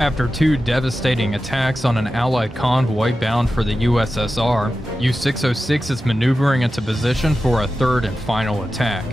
After two devastating attacks on an Allied convoy bound for the USSR, U-606 is maneuvering into position for a third and final attack.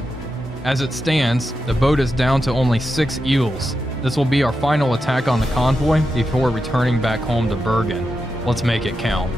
As it stands, the boat is down to only six eels. This will be our final attack on the convoy before returning back home to Bergen. Let's make it count.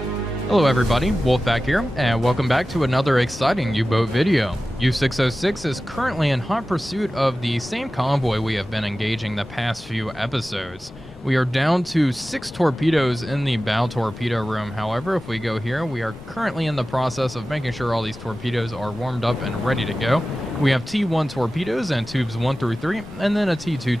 Hello everybody, Wolfpack here, and welcome back to another exciting U-boat video. U-606 is currently in hot pursuit of the same convoy we have been engaging the past few episodes. We are down to six torpedoes in the bow torpedo room, however, if we go here, we are currently in the process of making sure all these torpedoes are warmed up and ready to go. We have T1 torpedoes and tubes 1 through 3, and then a T2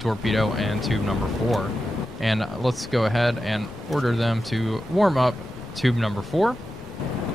torpedo and tube number 4. And let's go ahead and order them to warm up tube number four.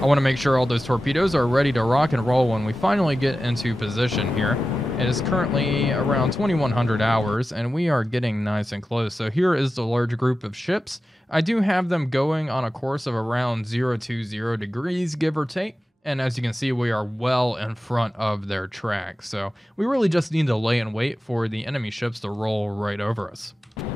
I want to make sure all those torpedoes are ready to rock and roll when we finally get into position here. It is currently around 2100 hours and we are getting nice and close. So here is the large group of ships. I do have them going on a course of around 020 degrees, give or take. And as you can see, we are well in front of their track. So we really just need to lay in wait for the enemy ships to roll right over us.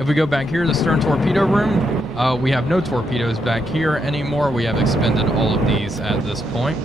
If we go back here, the stern torpedo room, uh, we have no torpedoes back here anymore. We have expended all of these at this point.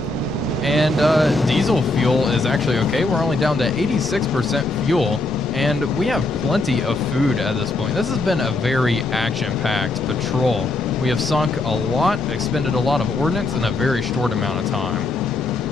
And uh, diesel fuel is actually okay. We're only down to 86% fuel, and we have plenty of food at this point. This has been a very action-packed patrol. We have sunk a lot, expended a lot of ordnance in a very short amount of time.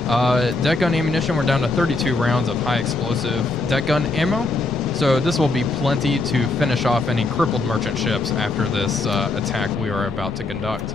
Uh, deck gun ammunition, we're down to 32 rounds of high explosive deck gun ammo. So this will be plenty to finish off any crippled merchant ships after this uh, attack we are about to conduct.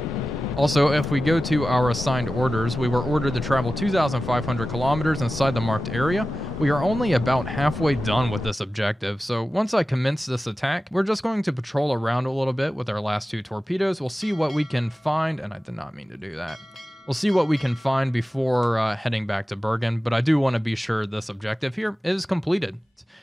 Also, if we go to our assigned orders, we were ordered to travel 2,500 kilometers inside the marked area. We are only about halfway done with this objective, so once I commence this attack, we're just going to patrol around a little bit with our last two torpedoes. We'll see what we can find, and I did not mean to do that. We'll see what we can find before uh, heading back to Bergen, but I do want to be sure this objective here is completed.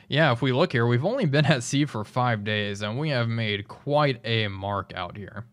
Yeah, if we look here, we've only been at sea for five days, and we have made quite a mark out here.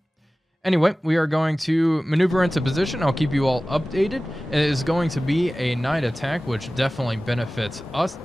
Anyway, we are going to maneuver into position. I'll keep you all updated. It is going to be a night attack, which definitely benefits us.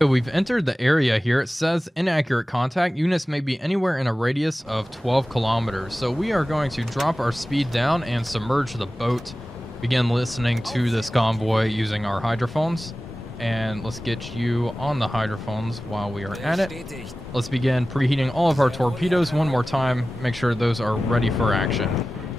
So we've entered the area here. It says inaccurate contact. Units may be anywhere in a radius of 12 kilometers. So we are going to drop our speed down and submerge the boat. Begin listening to this convoy using our hydrophones. And let's get you on the hydrophones while we are at it. Let's begin preheating all of our torpedoes one more time. Make sure those are ready for action.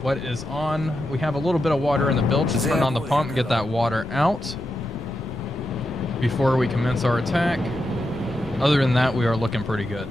What is on? We have a little bit of water in the bilge. Let's turn on the pump and get that water out before we commence our attack. Other than that, we are looking pretty good.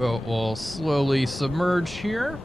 Boat will slowly submerge here.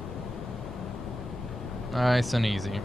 Nice and easy.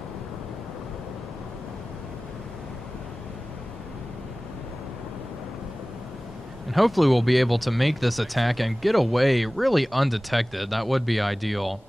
And hopefully we'll be able to make this attack and get away really undetected. That would be ideal.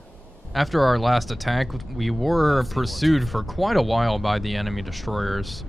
After our last attack, we were pursued for quite a while by the enemy destroyers.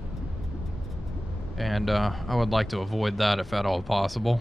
And uh, I would like to avoid that if at all possible.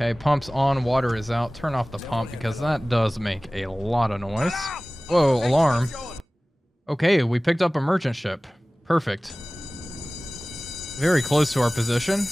Okay, pump's on, water is out. Turn off the pump because that does make a lot of noise. Whoa, alarm. Okay, we picked up a merchant ship. Perfect. Very close to our position.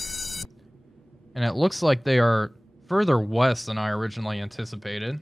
And it looks like they are further west than I originally anticipated.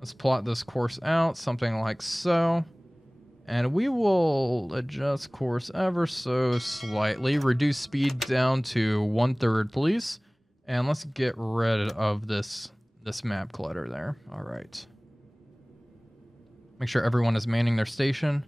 Let's plot this course out, something like so. And we will adjust course ever so slightly. Reduce speed down to one third, please. And let's get rid of this, this map clutter there. All right. Make sure everyone is manning their station.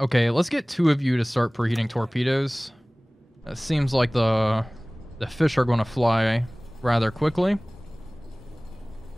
Okay, let's get two of you to start preheating torpedoes. It seems like the, the fish are going to fly rather quickly.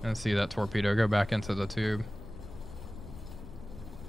And see that torpedo go back into the tube.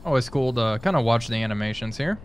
Always cool to kind of watch the animations here.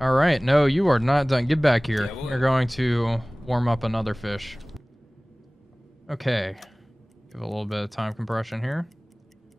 All right, no, you are not done. Get back here. You're going to warm up another fish. Okay. Give a little bit of time compression here.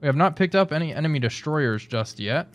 We have not picked up any enemy destroyers just yet,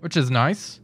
which is nice.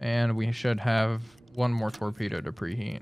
And we should have one more torpedo to preheat.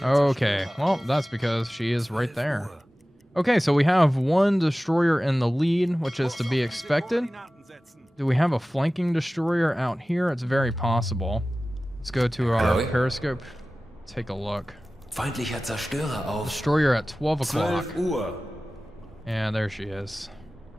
Okay, well, that's because she is right there. Okay, so we have one destroyer in the lead, which is to be expected. Do we have a flanking destroyer out here? It's very possible. Let's go to our periscope. Take a look. Feindlicher Zerstörer auf. Destroyer at 12 o'clock. 12 Uhr. And there she is.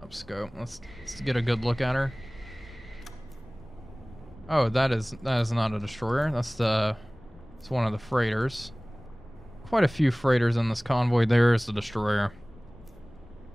Up scope. Let's, let's get a good look at her. Oh, that is that is not a destroyer. That's the it's one of the freighters. Quite a few freighters in this convoy. There is the destroyer.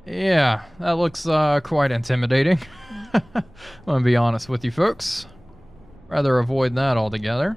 Yeah, that looks uh, quite intimidating. I'm gonna be honest with you folks. Rather avoid that altogether.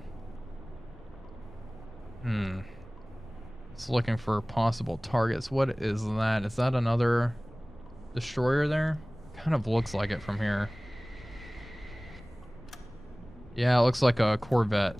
Hmm. It's looking for possible targets. What is that? Is that another destroyer there? Kind of looks like it from here. Yeah, it looks like a Corvette.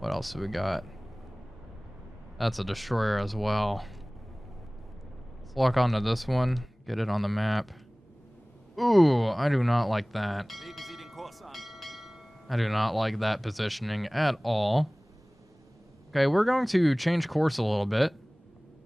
What else do we got? That's a destroyer as well. Let's lock onto this one. Get it on the map. Ooh, I do not like that. I do not like that positioning at all. Okay, we're going to change course a little bit.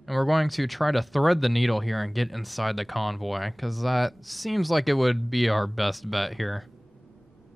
And we're going to try to thread the needle here and get inside the convoy. Because that seems like it would be our best bet here.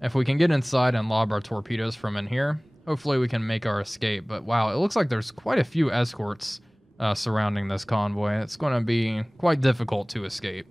If we can get inside and lob our torpedoes from in here, hopefully we can make our escape. But wow, it looks like there's quite a few escorts uh, surrounding this convoy. It's going to be quite difficult to escape.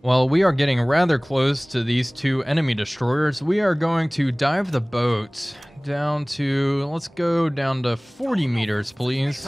Well, we are getting rather close to these two enemy destroyers. We are going to dive the boat down to, let's go down to 40 meters, please.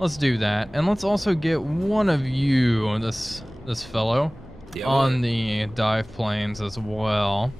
Let's do that. And let's also get one of you, this this fellow, on the dive planes as well.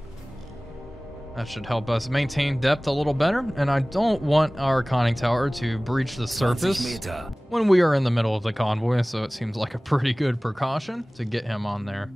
That should help us maintain depth a little better. And I don't want our conning tower to breach the surface when we are in the middle of the convoy, so it seems like a pretty good precaution to get him on there.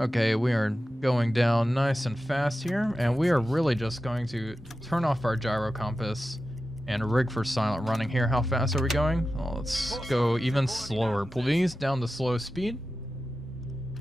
Okay, we are going down nice and fast here, and we are really just going to turn off our gyro compass and rig for silent running here. How fast are we going? Let's go even slower, please, down to slow speed.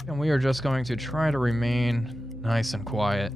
And we are just going to try to remain nice and quiet.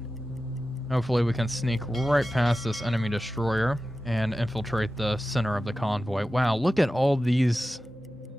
Hopefully we can sneak right past this enemy destroyer and infiltrate the center of the convoy. Wow, look at all these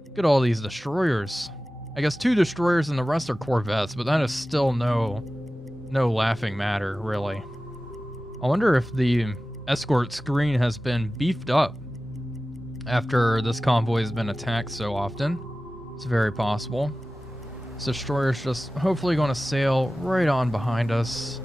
look at all these destroyers. I guess two destroyers and the rest are corvettes, but that is still no no laughing matter, really. I wonder if the escort screen has been beefed up after this convoy has been attacked so often. It's very possible. This destroyer's just hopefully going to sail right on behind us.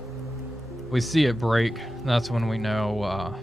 We see it break. That's when we know uh,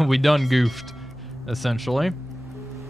we done goofed, essentially.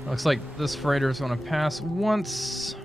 Looks like this freighter is going to pass once.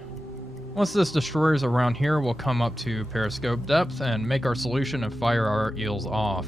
Once this destroyer is around here, we'll come up to periscope depth and make our solution and fire our eels off.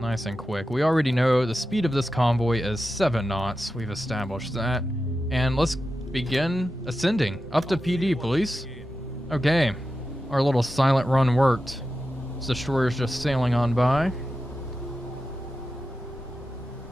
Nice and quick. We already know the speed of this convoy is 7 knots. We've established that. And let's begin ascending. Up to PD, please. Okay. Our little silent run worked. This destroyer's just sailing on by.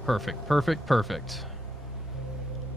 Perfect, perfect, perfect.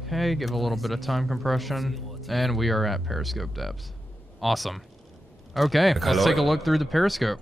Okay, give a little bit of time compression. And we are at periscope depth. Awesome. Okay, let's take a look through the periscope.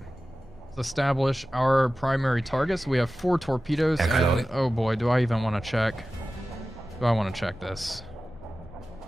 Let's establish our primary targets. We have four torpedoes and oh boy, do I even want to check? Do I want to check this?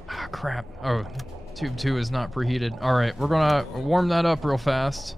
Ah, crap. Oh, tube two is not preheated. All right, we're gonna warm that up real fast.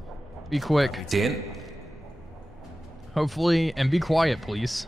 Be quick, 10. hopefully, and be quiet, please.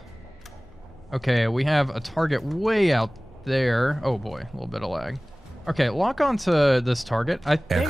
Okay, we have a target way out there. Oh boy, a little bit of lag. Okay, lock onto this target. I think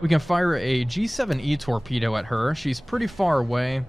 we can fire a G7E torpedo at her. She's pretty far away.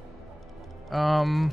Um,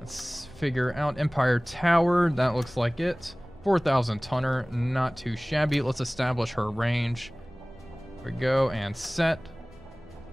let's figure out Empire Tower. That looks like it. 4,000 tonner, not too shabby. Let's establish her range. There we go, and set.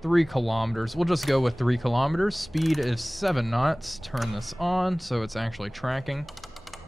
Three kilometers. We'll just go with three kilometers. Speed is seven knots. Turn this on so it's actually tracking.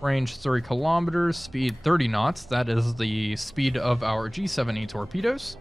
Range 3 kilometers, speed 30 knots. That is the speed of our G7E torpedoes.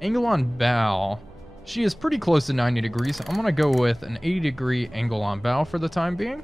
Angle on bow. She is pretty close to 90 degrees. I'm going to go with an 80 degree angle on bow for the time being.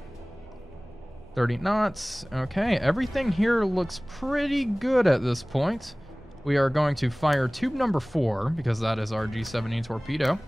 30 knots. Okay, everything here looks pretty good at this point. We are going to fire tube number 4 because that is our G7E torpedo.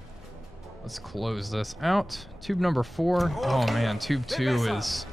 Let's close this out. Tube number 4. Oh man, tube 2 is...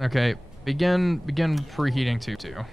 Okay, begin begin preheating 2-2.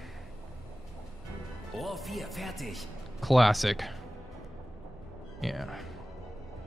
Rohr 4 fertig. Classic. Yeah.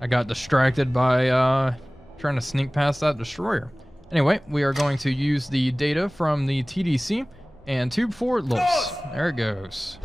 I got distracted by uh, trying to sneak past that destroyer. Anyway, we are going to use the data from the TDC and tube forward looks. There it goes.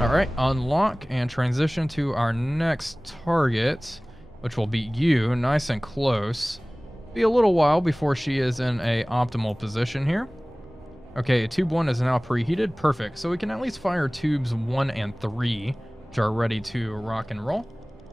All right, unlock and transition to our next target, which will be you, nice and close. Be a little while before she is in a optimal position here. Okay, tube one is now preheated. Perfect. So we can at least fire tubes one and three, which are ready to rock and roll.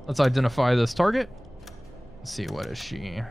Let's identify this target. Let's see, what is she?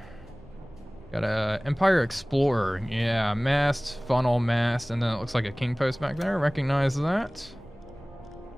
Got a Empire Explorer. Yeah, mast, funnel, mast, and then it looks like a king post back there. Recognize that.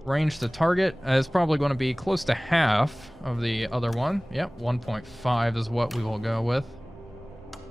Range to target uh, is probably going to be close to half of the other one. Yep, 1.5 is what we will go with.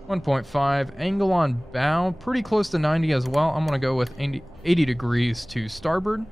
1.5. Angle on bow, pretty close to 90 as well. I'm going to go with 80, 80 degrees to starboard.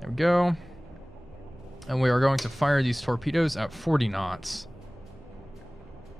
There we go. And we are going to fire these torpedoes at 40 knots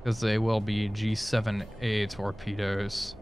because they will be G7A torpedoes.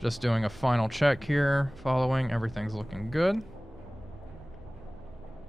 Just doing a final check here, following, everything's looking good.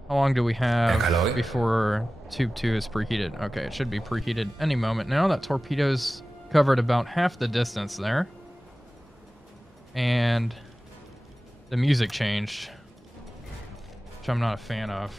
How long do we have eh? before tube 2 is preheated? Okay, it should be preheated any moment now. That torpedo's covered about half the distance there. And the music changed, which I'm not a fan of.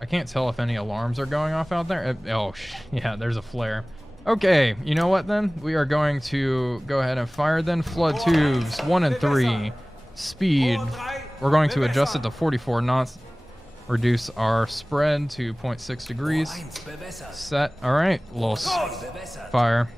I can't tell if any alarms are going off out there. Oh, yeah, there's a flare. Okay, you know what then? We are going to go ahead and fire then. Flood tubes, one and three. Speed, we're going to adjust it to 44 knots. Reduce our spread to 0.6 degrees. Set. All right, little fire.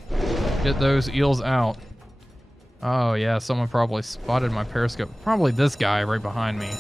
Get those eels out. Oh yeah, someone probably spotted my periscope. Probably this guy right behind me.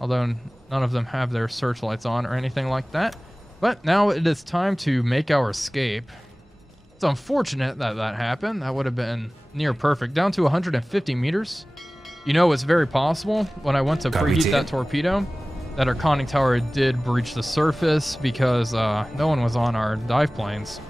Although None of them have their searchlights on or anything like that. But now it is time to make our escape. It's unfortunate that that happened. That would have been near perfect. Down to 150 meters. You know, it's very possible when I went to preheat that torpedo that our conning tower did breach the surface because uh, no one was on our dive planes.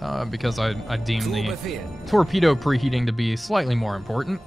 Uh, because I, I deemed the torpedo preheating to be slightly more important.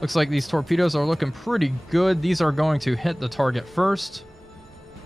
Looks like these torpedoes are looking pretty good. These are going to hit the target first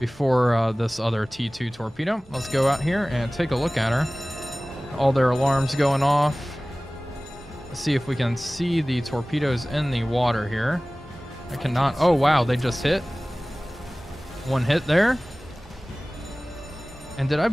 before uh, this other T2 torpedo. Let's go out here and take a look at her. All their alarms going off. Let's see if we can see the torpedoes in the water here. I cannot. Oh, wow. They just hit. One hit there. And did I...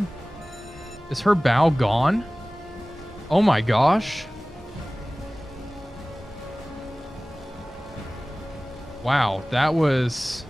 Is her bow gone? Oh my gosh. Wow, that was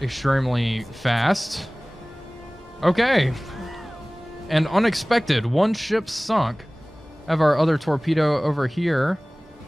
extremely fast. Okay. And unexpected. One ship sunk. Have our other torpedo over here.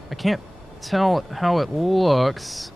I can't tell how it looks.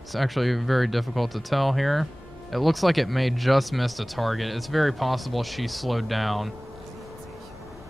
It's actually very difficult to tell here. It looks like it may just miss the target. It's very possible she slowed down.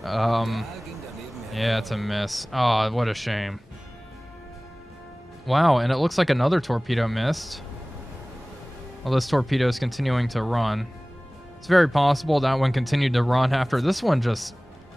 Um, yeah, it's a miss. Oh, what a shame. Wow, and it looks like another torpedo missed. Well, this torpedo is continuing to run. It's very possible that one continued to run after this one just...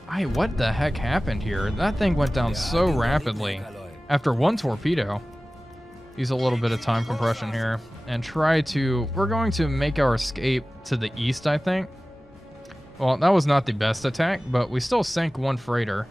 I, what the heck happened here? That thing went down so rapidly after one torpedo. Use a little bit of time compression here and try to... We're going to make our escape to the east, I think. Well, that was not the best attack, but we still sank one freighter.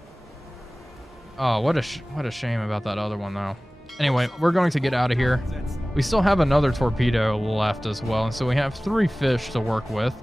Oh, what a what a shame about that other one, though. Anyway, we're going to get out of here. We still have another torpedo left as well, and so we have three fish to work with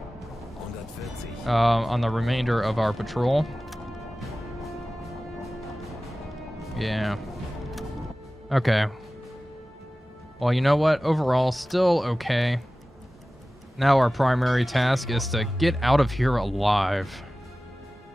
uh, on the remainder of our patrol. Yeah. Okay. Well, you know what? Overall, still okay. Now our primary task is to get out of here alive.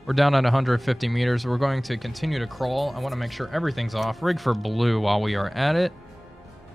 We're down at 150 meters. We're going to continue to crawl. I want to make sure everything's off. Rig for blue while we are at it.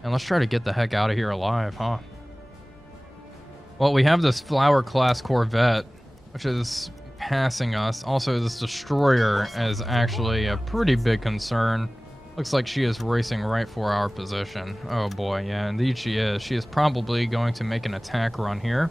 And let's try to get the heck out of here alive, huh? Well, we have this Flower class Corvette, which is passing us. Also, this destroyer is actually a pretty big concern. Looks like she is racing right for our position. Oh boy, yeah, indeed she is. She is probably going to make an attack run here.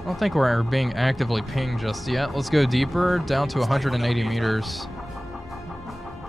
I don't think we're being actively pinged just yet. Let's go deeper, down to 180 meters.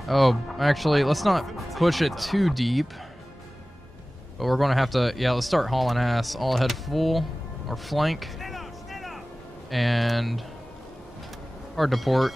Oh, actually, let's not push it too deep. But we're going to have to, yeah, let's start hauling ass. All ahead full, or flank. And hard to port.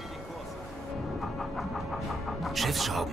Schiffsschrauben.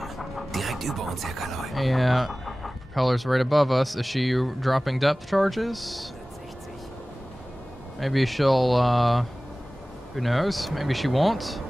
Direkt über uns, Herr Kaleu. Yeah, propeller's right above us. Is she dropping depth charges? Maybe she'll, uh, who knows? Maybe she won't.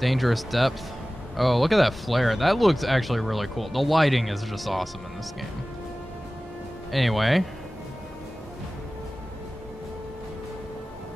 Dangerous depth. Oh, look at that flare. That looks actually really cool. The lighting is just awesome in this game. Anyway.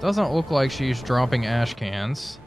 Doesn't look like she's dropping ash cans.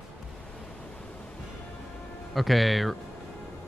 Okay.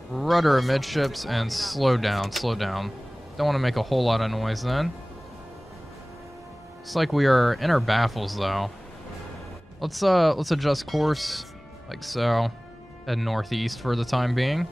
Rudder amidships and slow down, slow down. Don't want to make a whole lot of noise then. Looks like we are in our baffles though. Let's uh let's adjust course like so. Head northeast for the time being.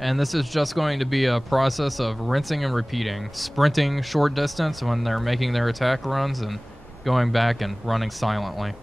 And this is just going to be a process of rinsing and repeating. Sprinting short distance when they're making their attack runs and going back and running silently.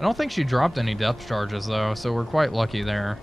I don't think she dropped any depth charges though, so we're quite lucky there.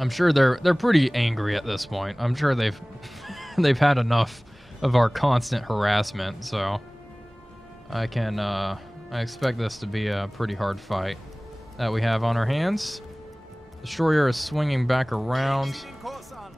I'm sure they're they're pretty angry at this point. I'm sure they've they've had enough of our constant harassment, so I can uh, I expect this to be a pretty hard fight that we have on our hands. Destroyer is swinging back around.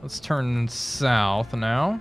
Let's turn south now.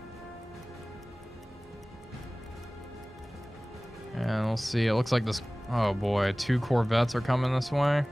And we'll see. It looks like this. Oh boy, two Corvettes are coming this way.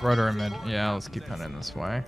Rudder mid. Yeah, let's keep heading this way.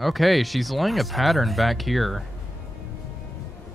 Okay, she's laying a pattern back here.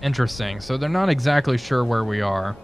Interesting. So they're not exactly sure where we are.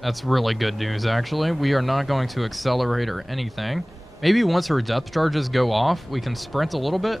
That's really good news, actually. We are not going to accelerate or anything. Maybe once her depth charges go off, we can sprint a little bit.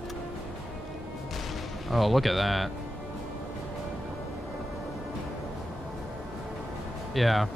Oh, look at that. Yeah.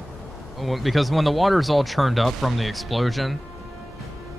Because when the water's all churned up from the explosion,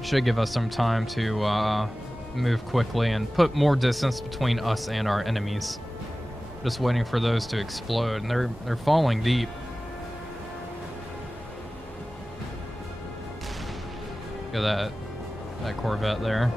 should give us some time to uh, move quickly and put more distance between us and our enemies. Just waiting for those to explode, and they're they're falling deep. Look at that that Corvette there.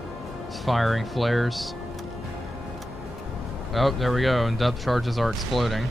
It's firing flares. Oh, there we go, and depth charges are exploding.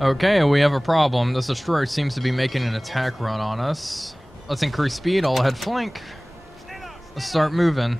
Okay, we have a problem. This destroyer seems to be making an attack run on us. Let's increase speed. I'll head flank. Let's start moving.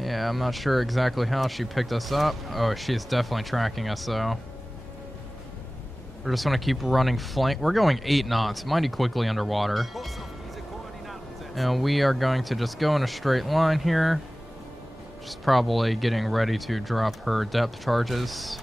Yeah, I'm not sure exactly how she picked us up. Oh, she's definitely tracking us though. We're just gonna keep running flank. We're going eight knots, mighty quickly underwater. And we are going to just go in a straight line here. She's probably getting ready to drop her depth charges.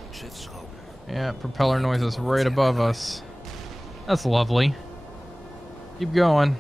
Yeah, propeller noises right above us. That's lovely. Keep going.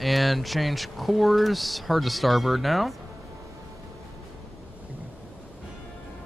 And change course. Hard to starboard now.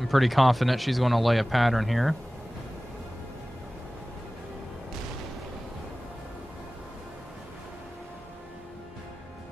I'm pretty confident she's going to lay a pattern here.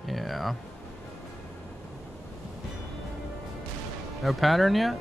Yeah. No pattern yet?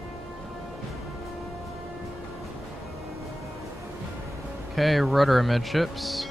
Okay, rudder amidships.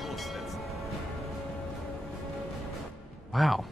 Wow.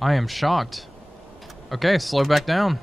I am shocked. Okay, slow back down.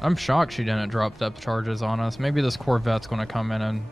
I'm shocked she didn't drop depth charges on us. Maybe this Corvette's going to come in and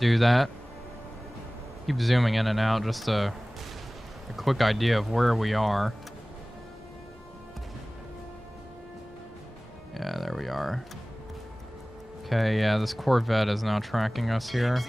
do that. Keep zooming in and out just a, a quick idea of where we are. Yeah, there we are. Okay, yeah, this Corvette is now tracking us here.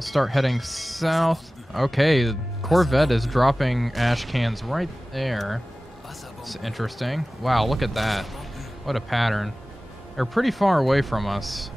Let's start heading south. Okay, Corvette is dropping ash cans right there. It's interesting. Wow, look at that. What a pattern. They're pretty far away from us.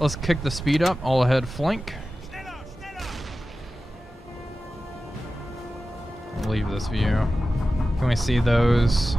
Let's kick the speed up. All ahead flank. Leave this view. Can we see those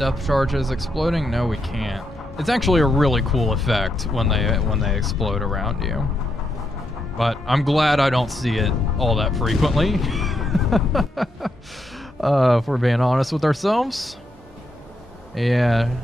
depth charges exploding? No, we can't. It's actually a really cool effect when they when they explode around you. But I'm glad I don't see it all that frequently. uh, if we're being honest with ourselves. Yeah.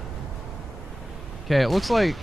Okay, it looks like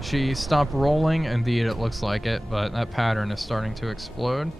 she stopped rolling. Indeed, it looks like it, but that pattern is starting to explode.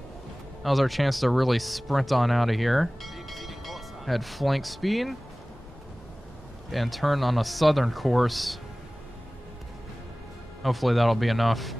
Now's our chance to really sprint on out of here. Head flank speed. And turn on a southern course. Hopefully that'll be enough.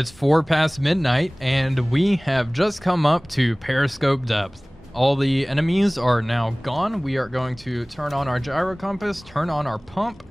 It's four past midnight, and we have just come up to periscope depth. All the enemies are now gone. We are going to turn on our gyro compass, turn on our pump,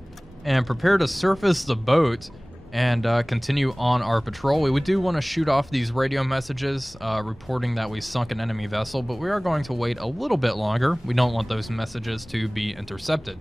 and prepare to surface the boat and uh, continue on our patrol. We do want to shoot off these radio messages uh, reporting that we sunk an enemy vessel, but we are going to wait a little bit longer. We don't want those messages to be intercepted.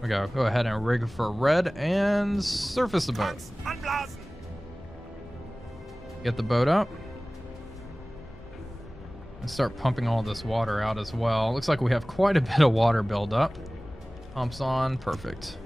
We go. Go ahead and rig for red and surface the boat. Get the boat up. And start pumping all this water out as well. Looks like we have quite a bit of water buildup. Pumps on, perfect.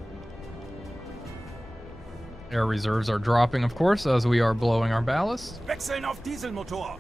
Air reserves are dropping, of course, as we are blowing our ballast. Wechseln auf Dieselmotor.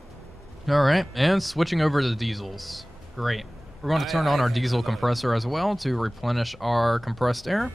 All right, and switching over to diesels. Great. We're going to turn on our diesel compressor as well to replenish our compressed air.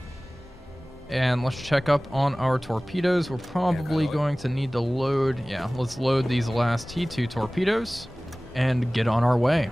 And let's check up on our torpedoes. We're probably going to need to load, yeah, let's load these last T2 torpedoes and get on our way.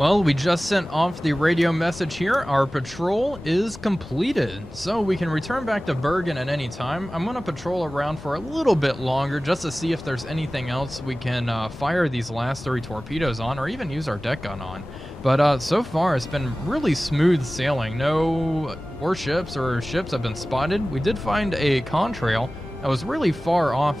Well, we just sent off the radio message here. Our patrol is completed, so we can return back to Bergen at any time. I'm going to patrol around for a little bit longer just to see if there's anything else we can uh, fire these last three torpedoes on or even use our deck gun on. But uh, so far, it's been really smooth sailing. No warships or ships have been spotted. We did find a contrail that was really far off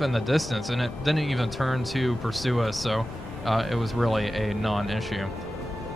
in the distance, and it didn't even turn to pursue us, so uh, it was really a non-issue.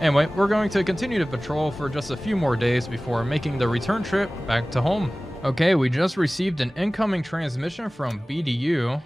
Anyway, we're going to continue to patrol for just a few more days before making the return trip back to home. Okay, we just received an incoming transmission from BDU.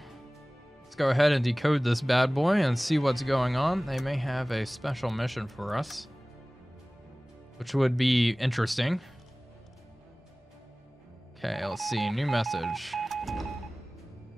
Let's go ahead and decode this bad boy and see what's going on. They may have a special mission for us, which would be interesting. Okay, let's see. New message.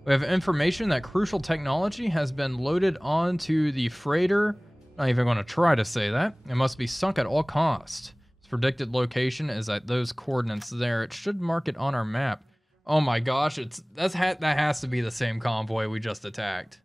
We have information that crucial technology has been loaded onto the freighter not even going to try to say that. It must be sunk at all cost. Its predicted location is at those coordinates there. It should mark it on our map. Oh my gosh, it's that's ha that has to be the same convoy we just attacked.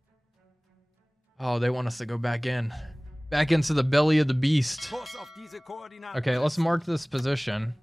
Oh, they want us to go back in. Back into the belly of the beast. Okay, let's mark this position.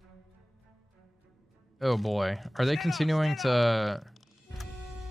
Oh boy. Are they continuing to...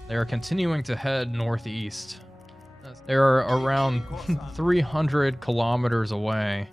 They are continuing to head northeast. They're around 300 kilometers away.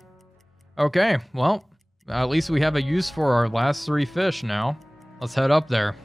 Okay, well, at least we have a use for our last three fish now. Let's head up there.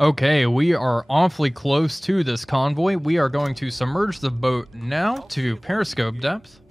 Okay, we are awfully close to this convoy. We are going to submerge the boat now to periscope depth.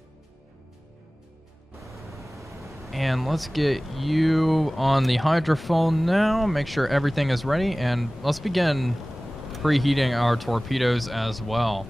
And let's get you on the hydrophone now. Make sure everything is ready. And let's begin preheating our torpedoes as well.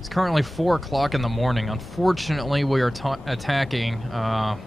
It's currently 4 o'clock in the morning. Unfortunately, we are attacking uh,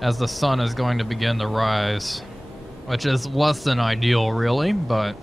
as the sun is going to begin to rise which is less than ideal really, but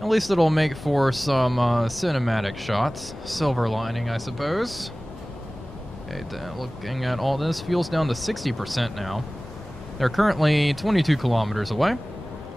at least it'll make for some uh, cinematic shots. Silver lining, I suppose. Okay, looking at all this, fuel's down to 60% now. They're currently 22 kilometers away,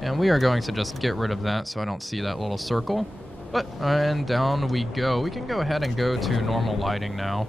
and we are going to just get rid of that so I don't see that little circle. But, and down we go. We can go ahead and go to normal lighting now.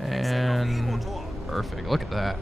And, perfect, look at that.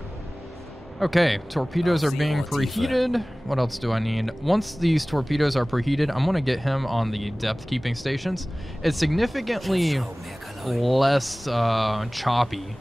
Okay, torpedoes are being preheated. What else do I need? Once these torpedoes are preheated, I'm going to get him on the depth keeping stations. It's significantly Schiffsschrauben, Herr Kaleu. less uh, choppy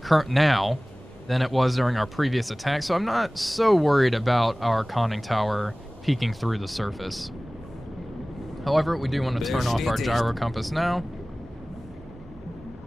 current now than it was during our previous attack, so I'm not so worried about our conning tower peeking through the surface. However, we do want to turn off our gyro compass now.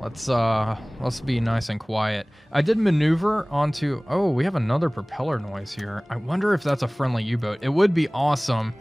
Let's uh let's be nice and quiet. I did maneuver onto oh, we have another propeller noise here. I wonder if that's a friendly U-boat. It would be awesome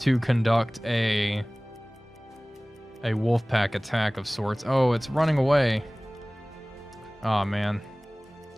to conduct a a wolf pack attack of sorts. Oh, it's running away. Oh man.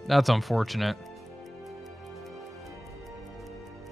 That's unfortunate.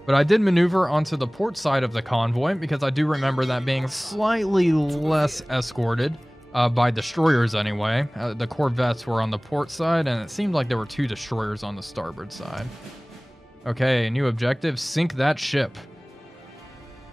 But I did maneuver onto the port side of the convoy because I do remember that being slightly less escorted uh, by destroyers anyway. Uh, the corvettes were on the port side and it seemed like there were two destroyers on the starboard side. Okay, new objective, sink that ship.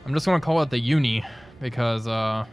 I'm just going to call it the Uni because uh,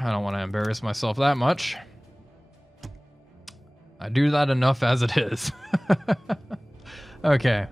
I don't want to embarrass myself that much. I do that enough as it is. okay.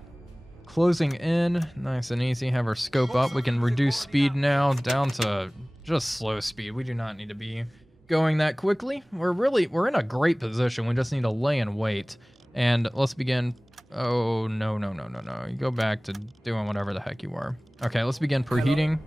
Closing in, nice and easy. Have our scope up. We can reduce speed now down to just slow speed. We do not need to be going that quickly. We're really, we're in a great position. We just need to lay in wait. And let's begin. Oh, no, no, no, no, no. You go back to doing whatever the heck you were. Okay, let's begin preheating.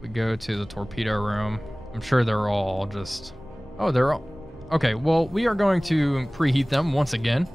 We go to the torpedo room. I'm sure they're all just... Oh, they're all... Okay, well, we are going to preheat them once again,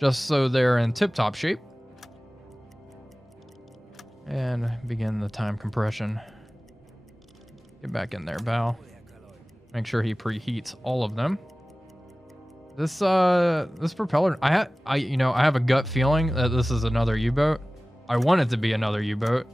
just so they're in tip-top shape. And begin the time compression. Get back in there, Val. Make sure he preheats all of them. This uh this propeller I ha I you know, I have a gut feeling that this is another U-boat. I want it to be another U-boat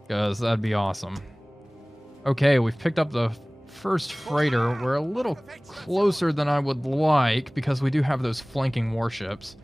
because that'd be awesome. Okay, we've picked up the first freighter. We're a little closer than I would like because we do have those flanking warships.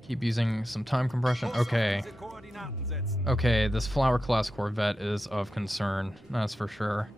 Keep using some time compression. Okay. Okay, this flower class corvette is of concern. That's for sure.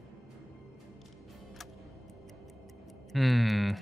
Hmm.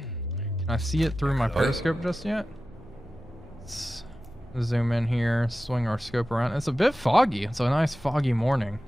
Can I see it through my periscope just yet? Let's zoom in here, swing our scope around. It's a bit foggy. It's a nice foggy morning.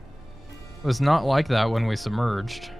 It was not like that when we submerged.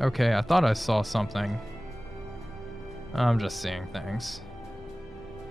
Okay, I thought I saw something. I'm just seeing things.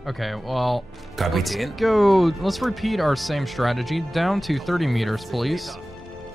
Okay, well, let's Kapitän? go. Let's repeat our same strategy. Down to 30 meters, please.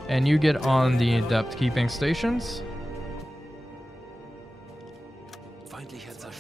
And you get on the depth keeping stations.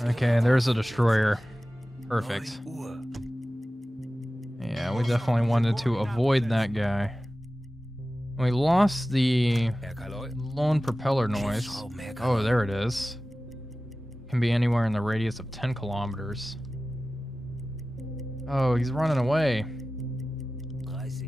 Okay, and there's a destroyer. Perfect. Yeah, we definitely wanted to avoid that guy. We lost the lone propeller noise. Oh, there it is. Can be anywhere in the radius of 10 kilometers. Oh, he's running away.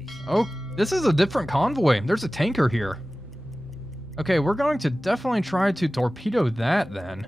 30. Oh, this is a different convoy. There's a tanker here. Okay, we're going to definitely try to torpedo that then.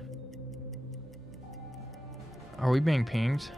Are we being pinged?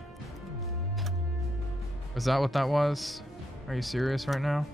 Is that what that was? Are you serious right now?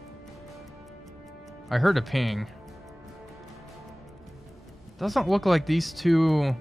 I heard a ping. Doesn't look like these two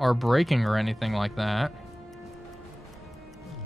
are breaking or anything like that.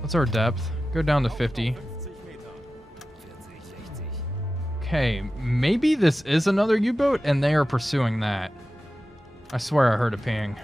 What's our depth? Go down to 50. Okay, maybe this is another U-boat and they are pursuing that. I swear I heard a ping.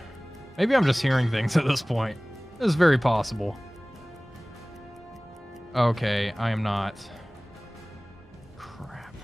Maybe I'm just hearing things at this point. This is very possible. Okay, I am not. Crap.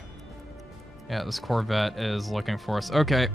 Yeah, this Corvette is looking for us. Okay.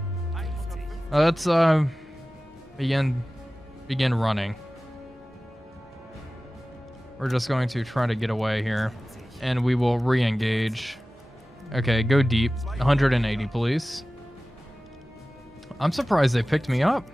Let's uh, begin begin running. We're just going to try to get away here and we will re-engage. Okay, go deep. 180, please. I'm surprised they picked me up.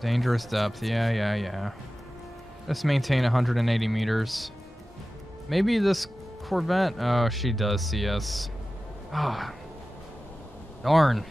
Dangerous depth. Yeah, yeah, yeah. Let's maintain 180 meters. Maybe this Corvette. Oh, she does see us. Ah. Darn.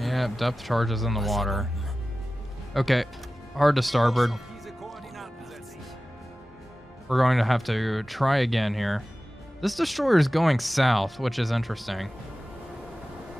Yeah, depth charges in the water. Okay. Hard to starboard. We're going to have to try again here. This destroyer is going south, which is interesting.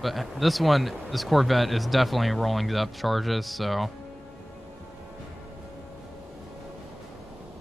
But this one, this Corvette is definitely rolling depth charges, so...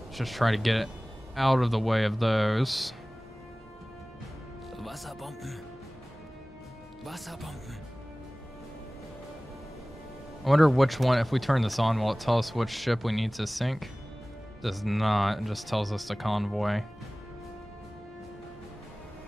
Let's just try to get it out of the way of those. Wasserbomben. Wasserbomben. I wonder which one, if we turn this on, will it tell us which ship we need to sink? Does not, it just tells us the convoy.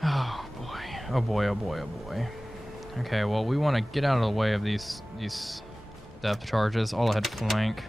Oh boy, oh boy, oh boy, oh boy. Okay, well we want to get out of the way of these these depth charges. All ahead flank.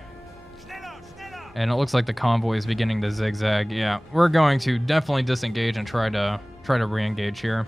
And it looks like the convoy is beginning to zigzag. Yeah, we're going to definitely disengage and try to try to re-engage here.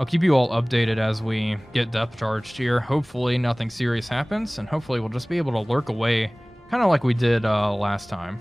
I'll keep you all updated as we get depth charged here. Hopefully nothing serious happens, and hopefully we'll just be able to lurk away, kind of like we did uh, last time.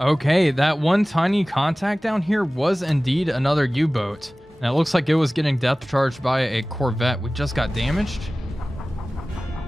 Okay, that one tiny contact down here was indeed another U-boat. And it looks like it was getting depth charged by a Corvette. We just got damaged?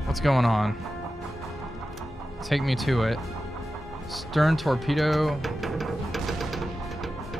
What's going on? Take me to it. Stern torpedo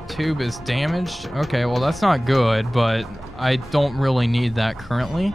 tube is damaged. Okay, well that's not good, but I don't really need that currently.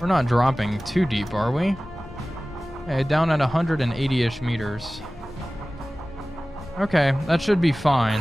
We're not dropping too deep, are we? Okay, down at 180-ish meters. Okay, that should be fine.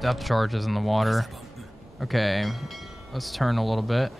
Depth charges in the water. Okay, let's turn a little bit.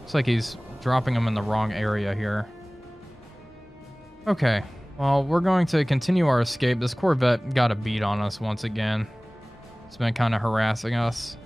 Looks like he's dropping them in the wrong area here. Okay, well, we're going to continue our escape. This Corvette got a beat on us once again. It's been kind of harassing us.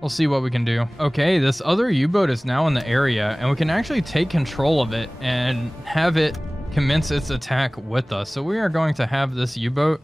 We'll see what we can do. Okay, this other U-boat is now in the area, and we can actually take control of it and have it commence its attack with us. So we are going to have this U-boat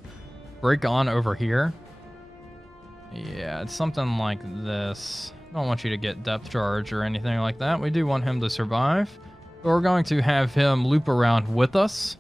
break on over here. Yeah, it's something like this. Don't want you to get depth charge or anything like that. We do want him to survive. But we're going to have him loop around with us.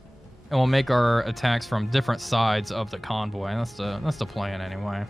And we'll make our attacks from different sides of the convoy. That's the, that's the plan anyway.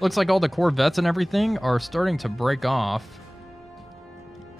Looks like all the Corvettes and everything are starting to break off.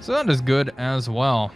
So that is good as well.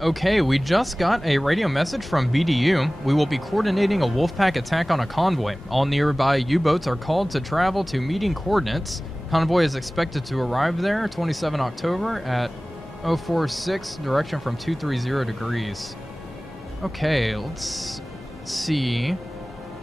Okay, we just got a radio message from BDU. We will be coordinating a Wolfpack attack on a convoy. All nearby U-boats are called to travel to meeting coordinates. Convoy is expected to arrive there 27 October at 046, direction from 230 degrees. Okay, let's see.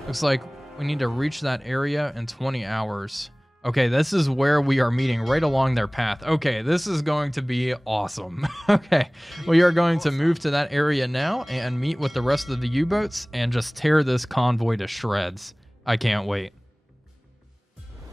Looks like we need to reach that area in 20 hours. Okay, this is where we are meeting right along their path. Okay, this is going to be awesome. okay, we are going to move to that area now and meet with the rest of the U-boats and just tear this convoy to shreds. I can't wait.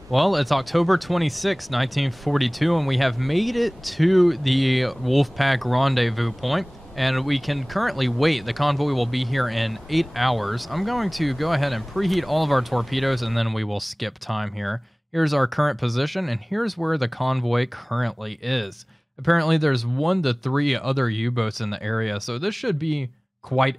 Well, it's October 26, 1942, and we have made it to the Wolfpack rendezvous point, and we can currently wait. The convoy will be here in eight hours. I'm going to go ahead and preheat all of our torpedoes, and then we will skip time here. Here's our current position, and here's where the convoy currently is. Apparently, there's one to three other U-boats in the area, so this should be quite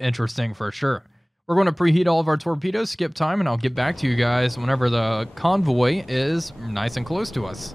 interesting for sure. We're going to preheat all of our torpedoes, skip time, and I'll get back to you guys whenever the convoy is nice and close to us.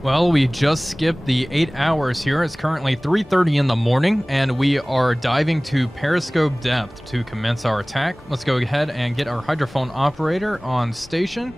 Well, we just skipped the eight hours here. It's currently 3.30 in the morning, and we are diving to periscope depth to commence our attack. Let's go ahead and get our hydrophone operator on station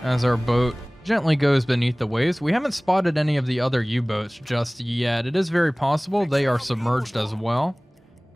as our boat gently goes beneath the waves. We haven't spotted any of the other U-boats just yet. It is very possible they are submerged as well.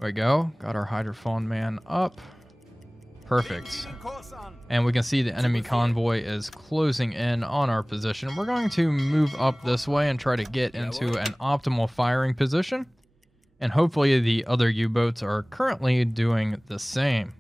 There we go. Got our hydrophone man up. Perfect. And we can see the enemy convoy is closing in on our position. We're going to move up this way and try to get into an optimal firing position. And hopefully the other U-boats are currently doing the same.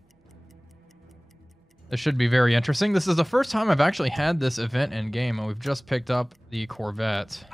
This should be very interesting. This is the first time I've actually had this event in game, and we've just picked up the Corvette,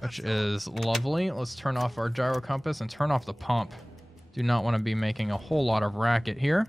which is lovely. Let's turn off our gyro compass and turn off the pump. Do not want to be making a whole lot of racket here.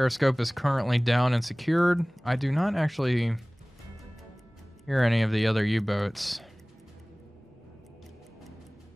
Periscope is currently down and secured. I do not actually hear any of the other U-boats.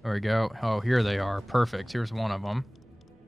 There we go. Oh, here they are. Perfect. Here's one of them.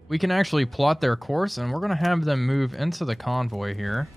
We can actually plot their course, and we're going to have them move into the convoy here.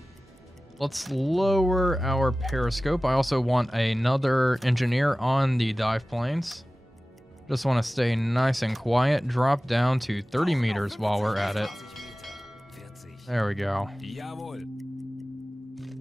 Let's lower our periscope. I also want another engineer on the dive planes. Just want to stay nice and quiet. Drop down to 30 meters while we're at it. There we go. Jawohl.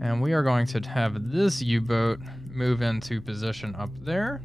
And we are going to have this U-boat move into position up there.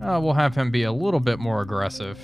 Uh, we'll have him be a little bit more aggressive.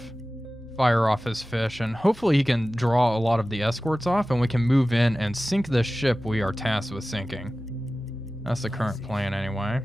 Fire off his fish, and hopefully he can draw a lot of the escorts off, and we can move in and sink the ship we are tasked with sinking. That's the current plan anyway.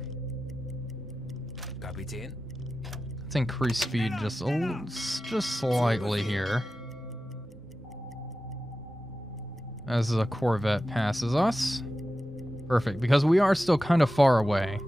Let's increase speed just a just slightly here. As the Corvette passes us. Perfect, because we are still kind of far away.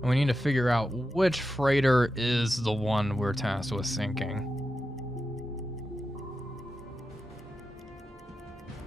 And we need to figure out which freighter is the one we're tasked with sinking.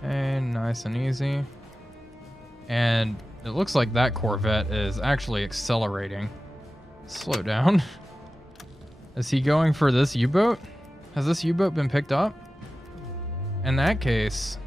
Okay, nice and easy. And it looks like that Corvette is actually accelerating. Slow down. Is he going for this U-boat? Has this U-boat been picked up? In that case,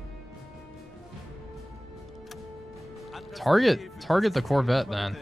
target target the Corvette then,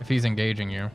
if he's engaging you.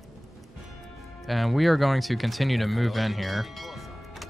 And we are going to continue to move in here.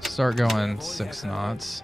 Start going six knots.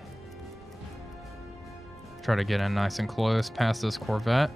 Try to get in nice and close past this Corvette.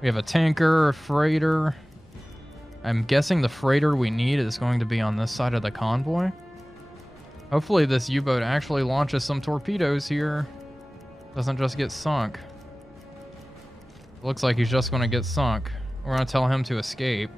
We have a tanker, a freighter. I'm guessing the freighter we need is going to be on this side of the convoy. Hopefully this U-boat actually launches some torpedoes here. Doesn't just get sunk. Looks like he's just going to get sunk. We're going to tell him to escape.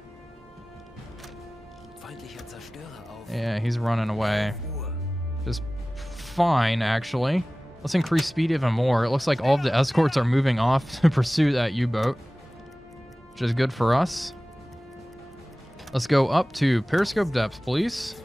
Feindlicher Zerstörer auf. Yeah, he's running away. Just fine, actually. Let's increase speed even more. It looks like all of the escorts are moving off to pursue that U-boat, which is good for us. Let's go up to periscope depth, please.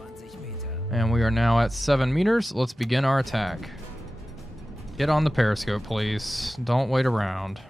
And we are now at 7 meters. Let's begin our attack. Get on the periscope, please. Don't wait around.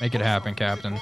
Make it happen, Captain.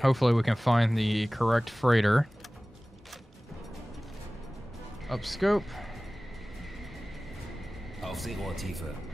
Hopefully we can find the correct freighter. Up scope.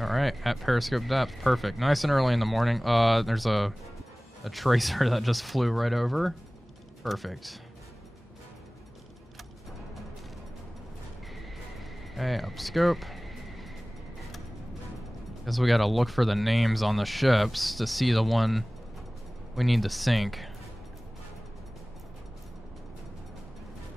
All right, at periscope depth. Perfect. Nice and early in the morning. Uh, there's a a tracer that just flew right over. Perfect. Okay, up scope. Guess we gotta look for the names on the ships to see the one we need to sink.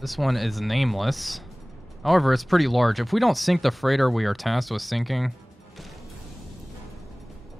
This one is nameless. However, it's pretty large. If we don't sink the freighter we are tasked with sinking...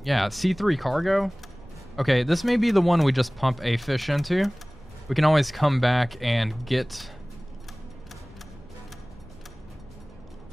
Yeah, C3 cargo. Okay, this may be the one we just pump a fish into. We can always come back and get...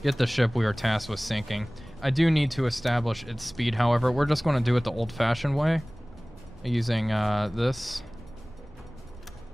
Get the ship we are tasked with sinking. I do need to establish its speed, however. We're just going to do it the old-fashioned way. Using uh, this.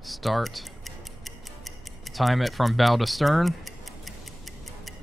Start. Time it from bow to stern.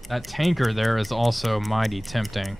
That tanker there is also mighty tempting.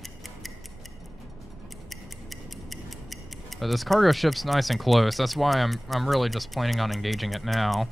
But this cargo ship's nice and close. That's why I'm I'm really just planning on engaging it now.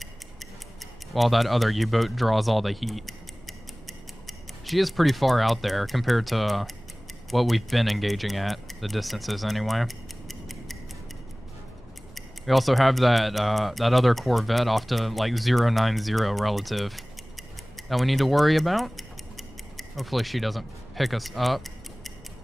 While that other U-boat draws all the heat. She is pretty far out there compared to what we've been engaging at. The distances anyway. We also have that uh, that other Corvette off to like 090 relative that we need to worry about. Hopefully she doesn't pick us up.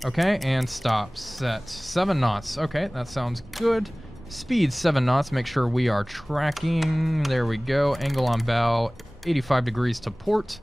Okay, and stop. Set. Seven knots. Okay, that sounds good. Speed seven knots. Make sure we are tracking. There we go. Angle on bow. 85 degrees to port.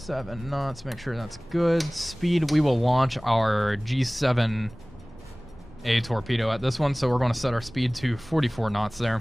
Seven knots. Make sure that's good. Speed. We will launch our G7 A torpedo at this one. So we're going to set our speed to 44 knots there.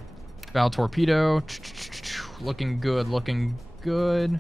Bow torpedo. Looking good. Looking good.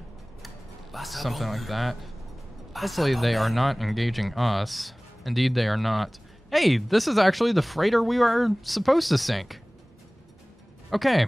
Something like that. Hopefully they are not engaging us. Indeed they are not. Hey, this is actually the freighter we were supposed to sink. Okay.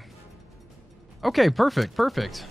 Okay, perfect, perfect.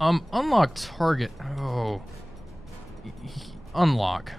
Um, unlock target. Oh. Unlock.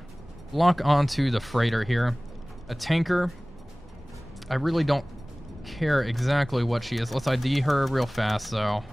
Lock onto the freighter here. A tanker. I really don't care exactly what she is. Let's ID her real fast, though.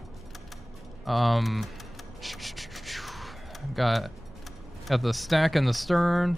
Um, got got the stack in the stern,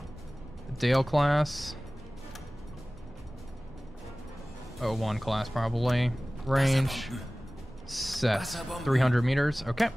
Dale class, oh one class probably. Range set 300 meters. Okay,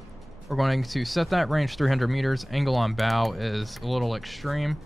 We're going to set that range 300 meters. Angle on bow is a little extreme.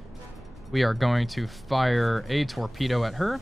We are going to fire a torpedo at her.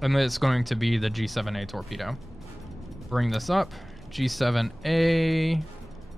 And it's going to be the G7A torpedo. Bring this up. G7A.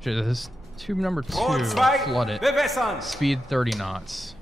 This is tube number two. Flood it. Speed 30 knots.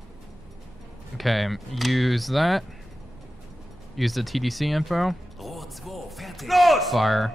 Okay, use that. Use the TDC info. Rohr 2, fertig. Los! Fire.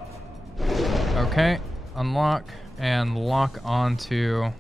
Okay, unlock and lock onto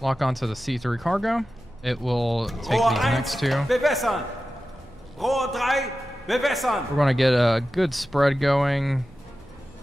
lock onto the C3 cargo. It will take Rohr these 1, next two. bewässern! Rohr 3, bewässern! We're gonna get a good spread going.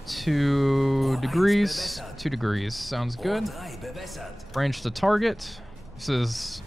Two degrees. Two degrees. Sounds good. Rohr 3, bewässert. Range to target. This is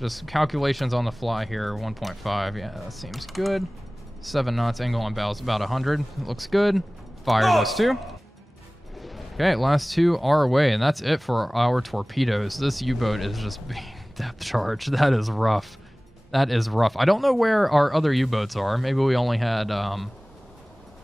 just calculations on the fly here. 1.5. Yeah, that seems good. Seven knots. Angle on bow is about 100. It Looks good. Fire those two. Okay, last two are away, and that's it for our torpedoes. This U-boat is just being depth charged. That is rough. That is rough. I don't know where our other U-boats are. Maybe we only had, um,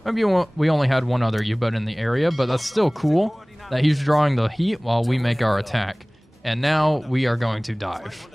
maybe we only had one other U-boat in the area, but that's still cool that he's drawing the heat while we make our attack. And now we are going to dive.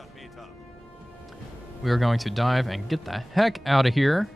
We are going to dive and get the heck out of here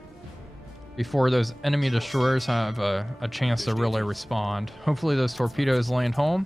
before those enemy destroyers have a, a chance to really respond. Hopefully those torpedoes land home.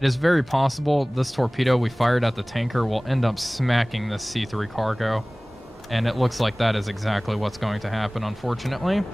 It is very possible this torpedo we fired at the tanker will end up smacking this C3 cargo. And it looks like that is exactly what's going to happen, unfortunately.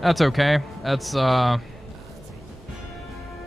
That's okay. That's, uh...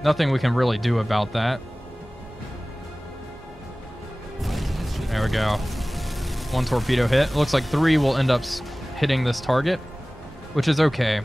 Nothing we can really do about that. There we go. One torpedo hit. It looks like three will end up hitting this target, which is okay.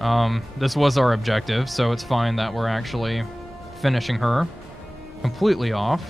Um, this was our objective, so it's fine that we're actually finishing her completely off.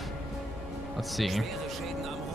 Let's see.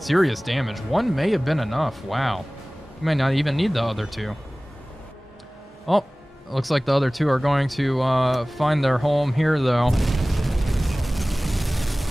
Serious damage. One may have been enough. Wow. You may not even need the other two. Oh, looks like the other two are going to uh, find their home here, though.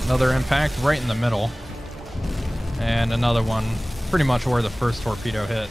Another impact right in the middle. And another one pretty much where the first torpedo hit.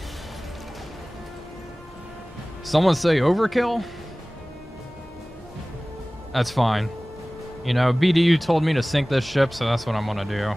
Someone say overkill? That's fine. You know, BDU told me to sink this ship, so that's what I'm gonna do.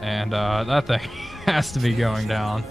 And uh, that thing has to be going down.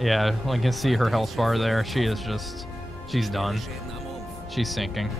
Yeah, I can see her health bar there. She is just, she's done. She's sinking.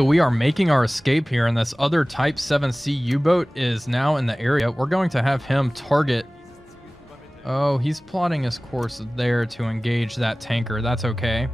We are making our escape here, and this other Type 7C U-boat is now in the area. We're going to have him target... Oh, he's plotting his course there to engage that tanker. That's okay.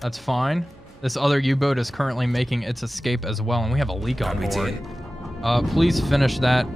That's fine. This other U-boat is currently making its escape as well, and we have a leak on board. Uh, please finish that.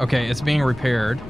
Okay, it's being repaired.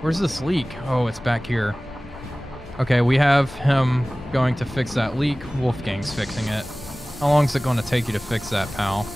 Where's this leak? Oh, it's back here. Okay, we have him going to fix that leak. Wolfgang's fixing it. How long is it going to take you to fix that, pal?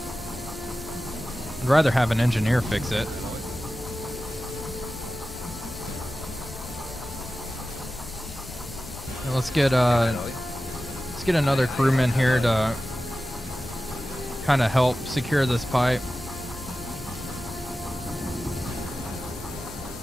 I'd rather have an engineer fix it. Let's get uh, let's get another crewman here to kind of help secure this pipe.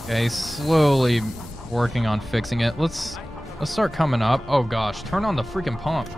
Okay, slowly working on fixing it. Let's let's start coming up. Oh gosh, turn on the freaking pump.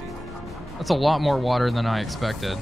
That's a lot more water than I expected.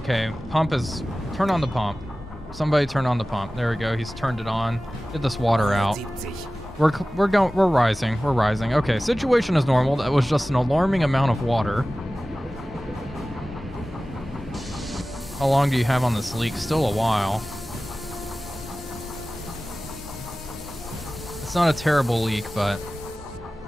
Okay, pump is turn on the pump. Somebody turn on the pump. There we go. He's turned it on. Get this water out. We're we're going we're rising. We're rising. Okay, situation is normal. That was just an alarming amount of water. How long do you have on this leak? Still a while. It's not a terrible leak, but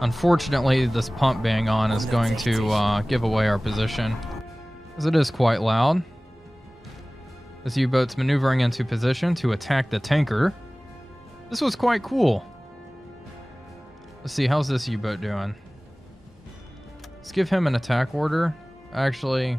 unfortunately, this pump being on is going to uh, give away our position, as it is quite loud. This U-boat's maneuvering into position to attack the tanker. This was quite cool. Let's see, how's this U-boat doing? Let's give him an attack order. Actually,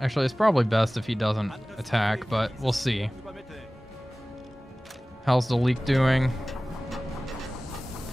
actually, it's probably best if he doesn't attack, but we'll see. How's the leak doing?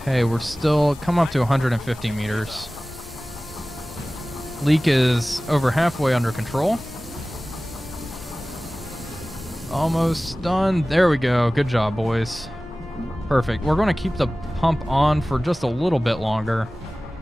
Okay, we're still come up to 150 meters. Leak is over halfway under control. Almost done. There we go. Good job, boys. Perfect. We're going to keep the pump on for just a little bit longer.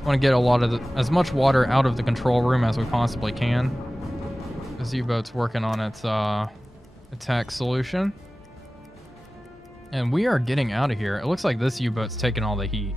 want to get a lot of the, as much water out of the control room as we possibly can. The Z-boat's working on its uh, attack solution. And we are getting out of here. It looks like this U-boat's taking all the heat.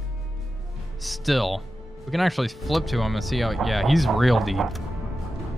Still. We can actually flip to him and see how... Yeah, he's real deep.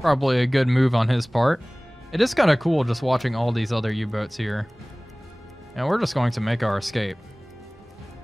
Probably a good move on his part. It is kind of cool just watching all these other U-boats here. And we're just going to make our escape.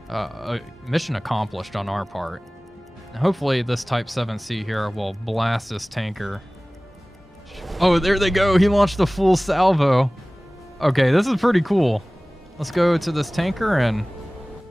Uh, mission accomplished on our part. Hopefully this Type 7C here will blast this tanker. Oh, there they go. He launched the full salvo. Okay, this is pretty cool. Let's go to this tanker and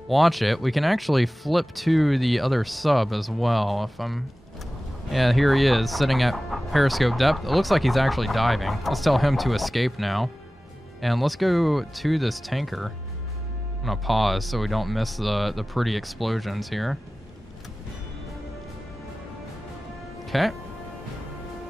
watch it. We can actually flip to the other sub as well. If I'm... Yeah, here he is, sitting at periscope depth. It looks like he's actually diving. Let's tell him to escape now. And let's go to this tanker. I'm gonna pause so we don't miss the, the pretty explosions here. Okay.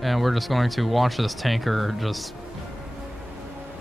And we're just going to watch this tanker just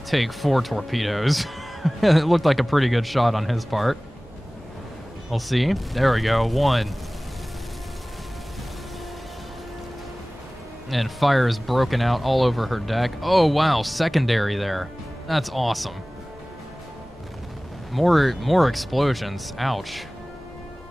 take four torpedoes. it looked like a pretty good shot on his part. We'll see. There we go. One. And fire is broken out all over her deck. Oh, wow. Secondary there. That's awesome. More, more explosions. Ouch.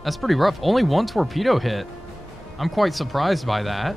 That's pretty rough. Only one torpedo hit. I'm quite surprised by that.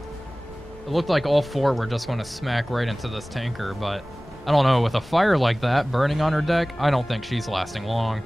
It looked like all four were just going to smack right into this tanker, but I don't know. With a fire like that burning on her deck, I don't think she's lasting long.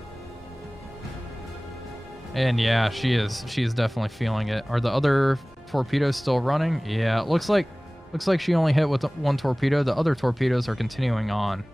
And yeah, she is. She is definitely feeling it. Are the other torpedoes still running? Yeah, it looks like looks like she only hit with one torpedo. The other torpedoes are continuing on.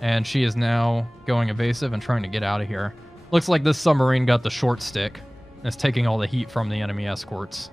And she is now going evasive and trying to get out of here. Looks like this submarine got the short stick. Is taking all the heat from the enemy escorts.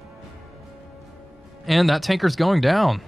And that tanker's going down.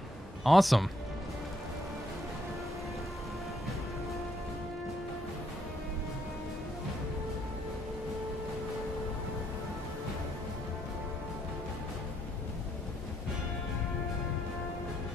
Awesome.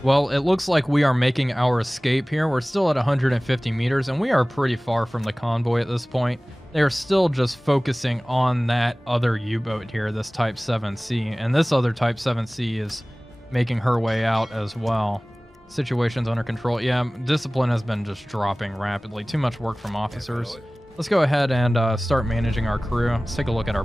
Well, it looks like we are making our escape here. We're still at 150 meters, and we are pretty far from the convoy at this point. They are still just focusing on that other U-boat here, this Type 7C, and this other Type 7C is making her way out as well. Situation's under control. Yeah, discipline has been just dropping rapidly. Too much work from officers. Let's go ahead and uh, start managing our crew. Let's take a look at our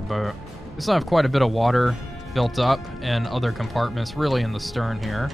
boat. We still have quite a bit of water built up in other compartments, really in the stern here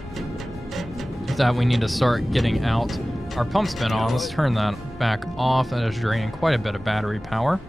that we need to start getting out. Our pump's been on. Let's turn that back off. That is draining quite a bit of battery power.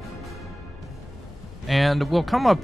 And we'll come up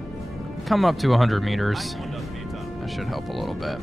come up to 100 meters. That should help a little bit.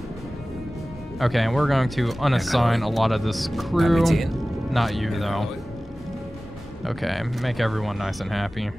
Okay, and we're going to unassign a lot of this crew. Not you, though. Okay, make everyone nice and happy.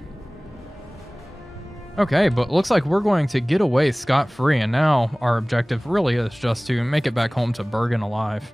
Okay, but looks like we're going to get away scot-free, and now our objective really is just to make it back home to Bergen alive.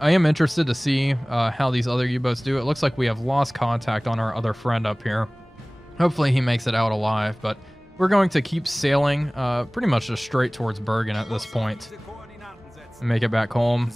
I am interested to see uh, how these other U-boats do. It looks like we have lost contact on our other friend up here. Hopefully he makes it out alive, but we're going to keep sailing uh, pretty much just straight towards Bergen at this point and make it back home.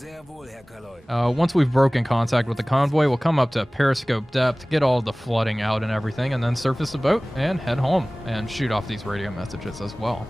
Uh, once we've broken contact with the convoy, we'll come up to periscope depth, get all the flooding out and everything, and then surface the boat and head home and shoot off these radio messages as well.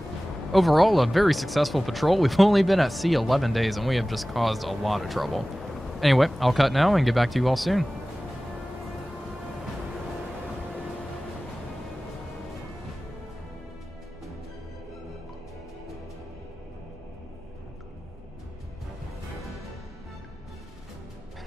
Overall, a very successful patrol. We've only been at sea 11 days and we have just caused a lot of trouble. Anyway, I'll cut now and get back to you all soon.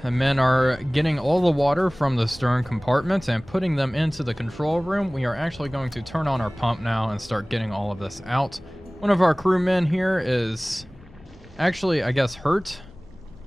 The men are getting all the water from the stern compartments and putting them into the control room. We are actually going to turn on our pump now and start getting all of this out. One of our crewmen here is actually, I guess, hurt.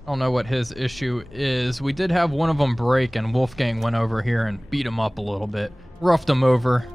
I don't know what his issue is. We did have one of them break and Wolfgang went over here and beat him up a little bit. Roughed him over.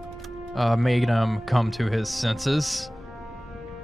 Uh, made him come to his senses.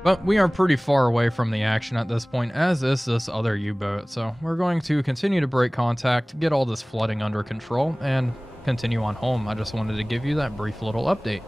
But we are pretty far away from the action at this point, as is this other U-boat, so we're going to continue to break contact, get all this flooding under control, and continue on home. I just wanted to give you that brief little update.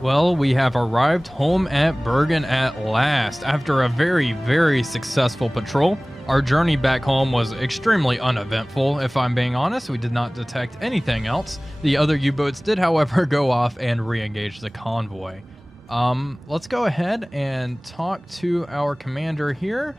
Well, we have arrived home at Bergen at last after a very, very successful patrol our journey back home was extremely uneventful, if I'm being honest. We did not detect anything else. The other U boats did, however, go off and re engage the convoy. Um, let's go ahead and talk to our commander here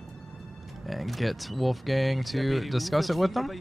and get Wolfgang to discuss it with them.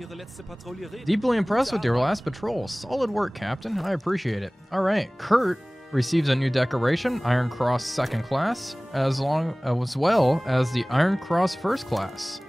Deeply impressed with your last patrol. Solid work, Captain. I appreciate it. All right, Kurt receives a new decoration, Iron Cross Second Class, as long as well as the Iron Cross First Class.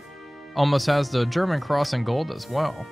Almost has the German Cross in gold as well.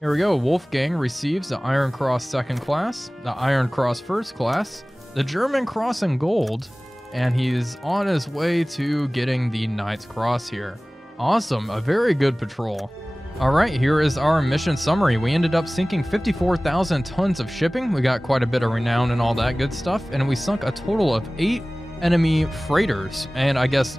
Here we go. Wolfgang receives the Iron Cross Second Class, the Iron Cross First Class, the German Cross in gold, and he's on his way to getting the Knight's Cross here. Awesome, a very good patrol. Alright, here is our mission summary. We ended up sinking 54,000 tons of shipping. We got quite a bit of renown and all that good stuff, and we sunk a total of 8 enemy freighters, and I guess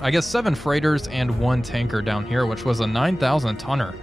I guess 7 freighters and 1 tanker down here, which was a 9,000 tonner.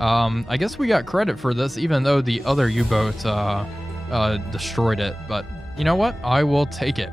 Um, I guess we got credit for this, even though the other U-boat uh, uh, destroyed it, but you know what? I will take it.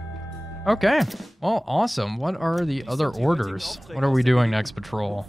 Okay. Well, awesome. What are the other orders? What are we doing next patrol?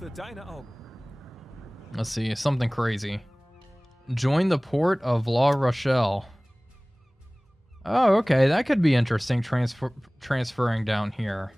Let's see. Something crazy. Join the port of La Rochelle. Oh, okay. That could be interesting transfer transferring down here.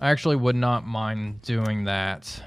I actually would not mind doing that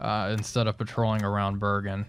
uh, instead of patrolling around Bergen.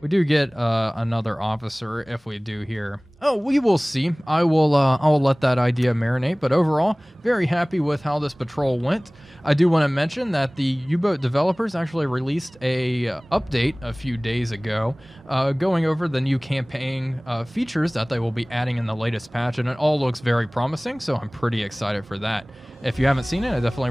We do get uh, another officer if we do here. Oh, we will see. I will uh, I will let that idea marinate, but overall, very happy with how this patrol went. I do want to mention that the U-boat developers actually released a uh, update a few days ago, uh, going over the new campaign uh, features that they will be adding in the latest patch, and it all looks very promising. So I'm pretty excited for that. If you haven't seen it, I definitely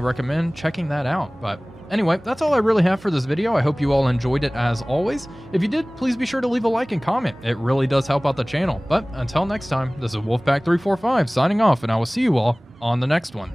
recommend checking that out. But Anyway, that's all I really have for this video. I hope you all enjoyed it as always. If you did, please be sure to leave a like and comment. It really does help out the channel. But until next time, this is Wolfpack345 signing off, and I will see you all on the next one.